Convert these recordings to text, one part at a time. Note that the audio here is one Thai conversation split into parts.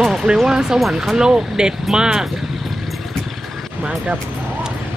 บอกเลยว่าสวรรคโลกเด็ดมาก มากับ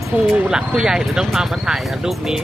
ผู้หลักผู้ใหญ่เดี๋ยต้องพามาถ่ายรูปนี้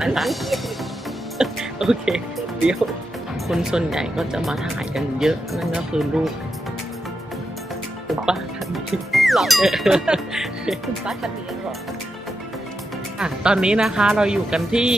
นะคะโอเค เดี๋ยว คนส่วนใหญ่ก็จะมาถ่ายกันเยอะ นั่นก็คือรูปคุณป้าท่านนี้หรอคุณป้าคันนี้หรออะตอนนี้นะคะเราอยู่กันที่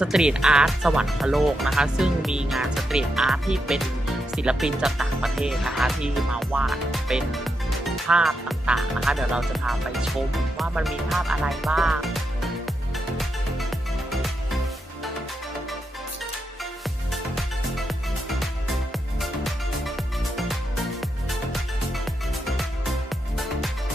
สตรีทอาร์ตสวรรคโลกนะคะ ซึ่งมีงานสตรีทอาร์ตที่เป็น ศิลปินจากต่างประเทศนะคะที่มาวาดเป็นภาพต่างๆนะคะ เดี๋ยวเราจะพาไปชมว่ามันมีภาพอะไรบ้าง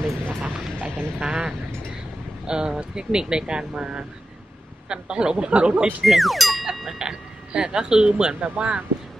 หนึ่งนะคะ ไปกันค่ะ เอ่อเทคนิคในการมาท่านต้องระวังรถนิดนึงนะคะ แต่ก็คือเหมือนแบบว่า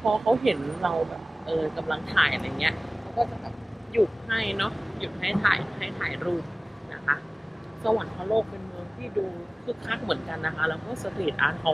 พอเขาเห็นเราแบบเออกำลังถ่ายอะไรเงี้ยเขาก็จะแบบหยุดให้เนาะหยุดให้ถ่ายให้ถ่ายรูปนะคะ สวรรคโลกเป็นเมืองที่ดูคึกคักเหมือนกันนะคะ แล้วก็สตรีทอาร์ตเขา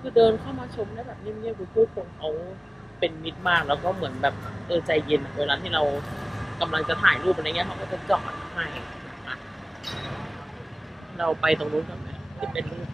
คือเดินเข้ามาชมได้แบบเงียบๆดูผู้คนเขาเป็นมิตรมากแล้วก็เหมือนแบบเออใจเย็นเวลาที่เรา กำลังจะถ่ายรูปอะไรเงี้ยเขาก็จะจอดให้นะคะเราไปตรงนู้นกันไหมที่เป็นรูป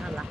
น่ารัก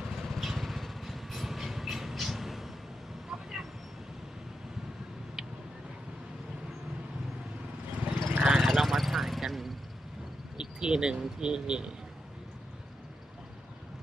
อ่าเรามาถ่ายกันอีกทีหนึ่งที่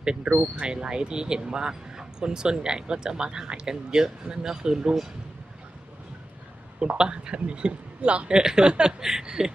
เป็นรูปไฮไลท์ที่เห็นว่า คนส่วนใหญ่ก็จะมาถ่ายกันเยอะนั่นก็คือรูปคุณป้าท่านนี้หรอ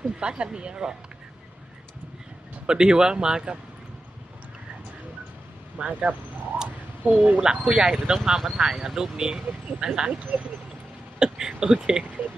คุณป้าคันนี้หรอพอดีว่ามากับ มากับผู้หลักผู้ใหญ่เดี๋ยวต้องพามาถ่ายกันรูปนี้นะคะ โอเค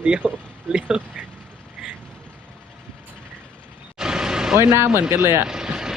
เลี้ยว เลี้ยว โอ้ยหน้าเหมือนกันเลยอะ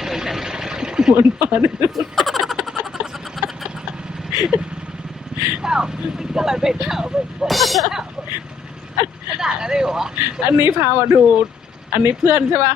เหมือนกันเหมือนป้าเลย เท่าเป็นอะไรเป็นเท่าเป็นเท่าขนาดนั้นเลยเหรออันนี้พามาดู อันนี้เพื่อนใช่ปะ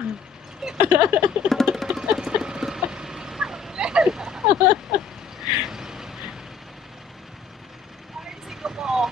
สิงคโปร์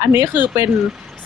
อันนี้คือเป็น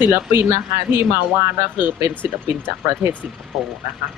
ศิลปินนะคะ ที่มาวาดก็คือเป็นศิลปินจากประเทศสิงคโปร์นะคะ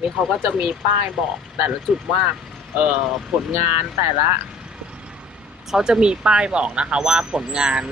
นี่เขาก็จะมีป้ายบอกแต่ละจุดว่า เอ่อผลงานแต่ละ เขาจะมีป้ายบอกนะคะ ว่าผลงาน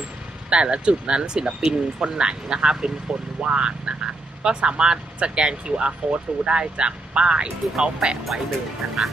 แต่ละจุดนั้นศิลปินคนไหนนะคะ เป็นคนวาดนะคะ ก็สามารถสแกน QR code ดูได้จากป้ายที่เขาแปะไว้เลยนะคะ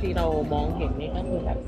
ที่เรามองเห็นนี่ก็คือแบบ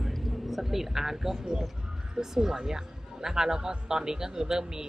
สตรีทอาร์ตก็คือแบบคือสวยอะ นะคะ แล้วก็ตอนนี้ก็คือเริ่มมี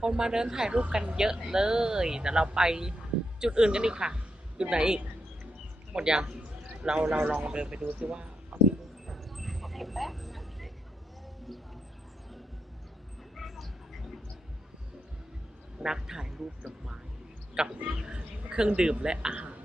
คนมาเดินถ่ายรูปกันเยอะเลยเดี๋ยวเราไปจุดอื่นกันอีกค่ะ จุดไหนอีก หมดยังเราเราลองเดินไปดูซิว่าเขามีรูปนักถ่ายรูปดอกไม้กับเครื่องดื่มและอาหาร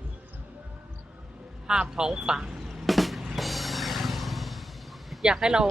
ภาพท้องฟ้าอยากให้เรา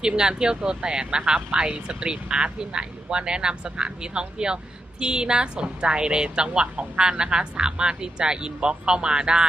ทีมงานเที่ยวตัวแตกนะคะ ไปสตรีทอาร์ตที่ไหน หรือว่าแนะนำสถานที่ท่องเที่ยวที่น่าสนใจในจังหวัดของท่านนะคะ สามารถที่จะอินบ็อกเข้ามาได้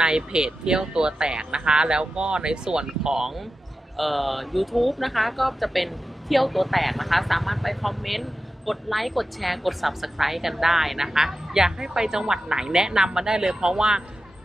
ในเพจเที่ยวตัวแตกนะคะ แล้วก็ในส่วนของเอ่อ YouTube นะคะ ก็จะเป็นเที่ยวตัวแตกนะคะ สามารถไปคอมเมนต์กดไลค์กดแชร์กด Subscribe กันได้นะคะ อยากให้ไปจังหวัดไหนแนะนำมาได้เลยเพราะว่า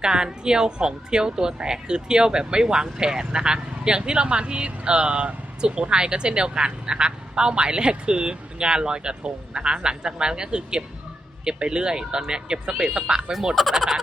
การเที่ยวของเที่ยวตัวแตกคือเที่ยวแบบไม่วางแผนนะคะ อย่างที่เรามาที่เอ่อ สุขโขทัยก็เช่นเดียวกันนะคะ เป้าหมายแรกคืองานลอยกระทงนะคะ หลังจากนั้นก็คือเก็บเก็บไปเรื่อย ตอนนี้เก็บสเปซสปะไปหมดนะคะ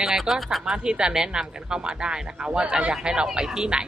ยังไงก็สามารถที่จะแนะนำกันเข้ามาได้นะคะ ว่าจะอยากให้เราไปที่ไหน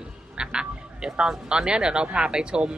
นะคะ เดี๋ยวตอนตอนนี้เดี๋ยวเราพาไปชม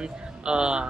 เอ่อ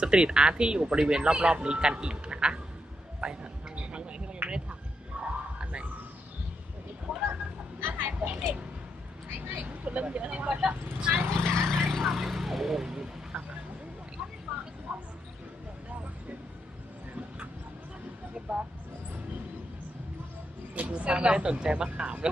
สตรีทอาร์ตที่อยู่บริเวณรอบๆนี้กันอีกนะคะ ไปทางทางไหนที่เรายังไม่ได้ทำอันไหนอาหารของเด็กขายให้คนเริ่มเยอะแล้ว ดูทางไม่ได้สนใจมะขามเลย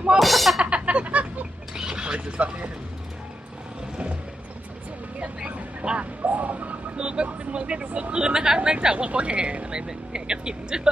อะคือมันเป็นเมืองที่ดูคึกคืนนะคะเนื่องจากว่าเขาแห่อะไรเนี่ยแห่กระถิ่นใช่ไหม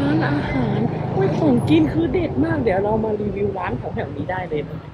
ร้านอาหารโอ้ยของกินคือเด็ดมาก เดี๋ยวเรามารีวิวร้านของแถวนี้ได้เลยนะจริง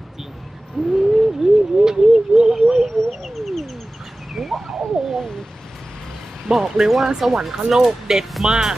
ว้าว บอกเลยว่าสวรรคโลกเด็ดมาก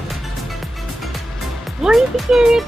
เฮ้ยพี่เกด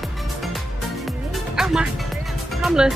เอามาทำเลย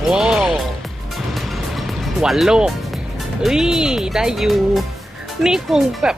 โอ้หวานโลกเอ้ย ได้อยู่ นี่คงแบบ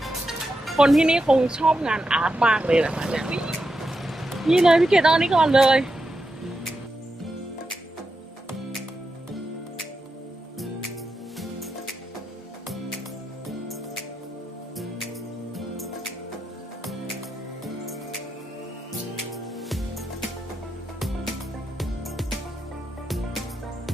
คนที่นี่คงชอบงานอาร์ตมากเลยนะคะเนี่ย นี่เลยพี่เกดเอาอันนี้ก่อนเลย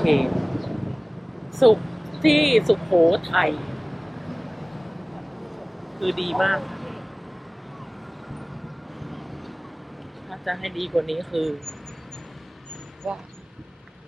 โอเคสุขที่สุขโขทัยคือดีมาก ถ้าจะให้ดีกว่านี้คือ ว่า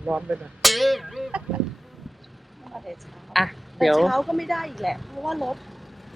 ร้อนไปหน่อยอะ เดี๋เดี๋ยยววเช้าก็ไม่ได้อีกแหละ เพราะว่ารถ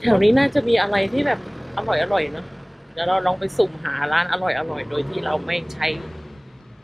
แถวนี้น่าจะมีอะไรที่แบบอร่อยอร่อยๆเนอะเดี๋ยวเราลองไปสุ่มหาร้านอร่อยอร่อยๆโดยที่เราไม่ใช้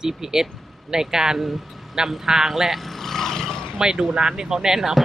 GPS ในการ นำทางและ ไม่ดูร้านที่เขาแนะนำ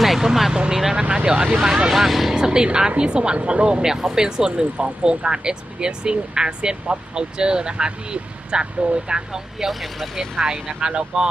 ไหนๆก็มาตรงนี้แล้วนะคะ เดี๋ยวอธิบายก่อนว่าสตรีทอาร์ตที่สวรรคโลกเนี่ยเขาเป็นส่วนหนึ่งของโครงการ Experiencing ASEAN Pop Culture นะคะ ที่จัดโดยการท่องเที่ยวแห่งประเทศไทยนะคะ แล้วก็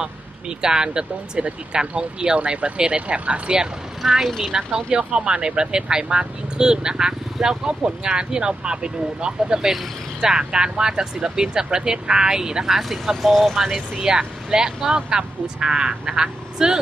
มีการกระตุ้นเศรษฐกิจการท่องเที่ยวในประเทศในแถบอาเซียน ให้มีนักท่องเที่ยวเข้ามาในประเทศไทยมากยิ่งขึ้นนะคะ แล้วก็ผลงานที่เราพาไปดูเนาะก็จะเป็น จากการวาดจากศิลปินจากประเทศไทยนะคะ สิงคโปร์มาเลเซีย และก็กัมพูชานะคะ ซึ่ง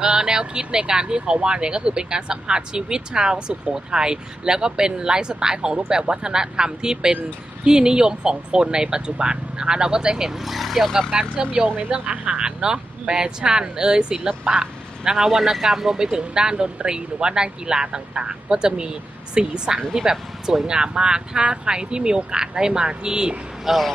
เอ่อแนวคิดในการที่เขาวาดเนี่ยก็คือเป็นการสัมผัสชีวิตชาวสุขโขทัยแล้วก็เป็นไลฟ์สไตล์ของรูปแบบวัฒนธรรมที่เป็นที่นิยมของคนในปัจจุบันนะคะ เราก็จะเห็นเกี่ยวกับการเชื่อมโยงในเรื่องอาหารเนาะแฟชั่นเอยศิลปะ นะคะ วรรณกรรมรวมไปถึงด้านดนตรี หรือว่าด้านกีฬาต่างๆ ก็จะมีสีสันที่แบบสวยงามมาก ถ้าใครที่มีโอกาสได้มาที่เอ่อ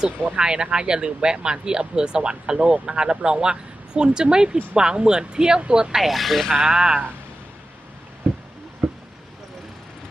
สุโขทัยนะคะ อย่าลืมแวะมาที่อำเภอสวรรคโลกนะคะ รับรองว่าคุณจะไม่ผิดหวังเหมือนเที่ยวตัวแตกเลยค่ะ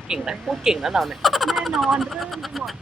เก่งนะพูดเก่งนะเราเนี่ย แน่นอนเรื่องไปหมด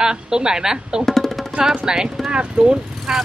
อะ ตรงไหนนะ ตรงภาพไหน ภาพนู้นภาพ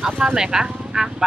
เอาภาพไหนคะ อะไป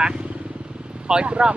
ขออีกรอบ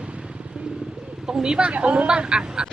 ตรงนี้ป่ะตรงนู้นป่ะอะอะ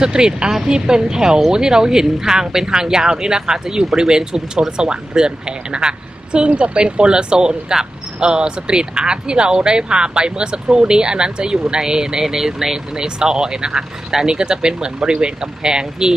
สตรีทอาร์ตที่เป็นแถวที่เราเห็นทางเป็นทางยาวนี่นะคะ จะอยู่บริเวณชุมชนสวรรค์เรือนแพนะคะ ซึ่งจะเป็นคนละโซนกับเอ่อสตรีทอาร์ตที่เราได้พาไปเมื่อสักครู่นี้ อันนั้นจะอยู่ในในในในในซอยนะคะ แต่อันนี้ก็จะเป็นเหมือนบริเวณกำแพงที่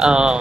เอ่อ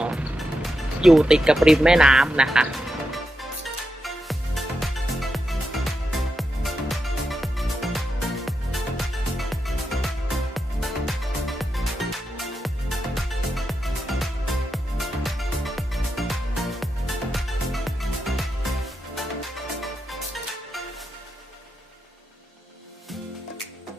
อยู่ติดกับริมแม่น้ำนะคะ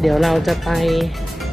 เดี๋ยวเราจะไป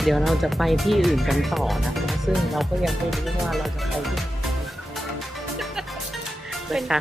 เดี๋ยวเราจะไปที่อื่นกันต่อนะคะ ซึ่งเราก็ยังไม่รู้ว่าเราจะไปที่ไหนนะคะ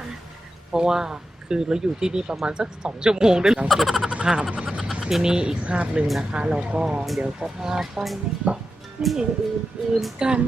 เพราะว่าคือเราอยู่ที่นี่ประมาณสักสองชั่วโมงด้วยเราเก็บภาพที่นี่อีกภาพหนึ่งนะคะแล้วก็เดี๋ยวจะพาไปที่อื่นๆกัน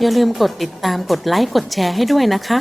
อย่าลืมกดติดตามกดไลค์กดแชร์ให้ด้วยนะคะ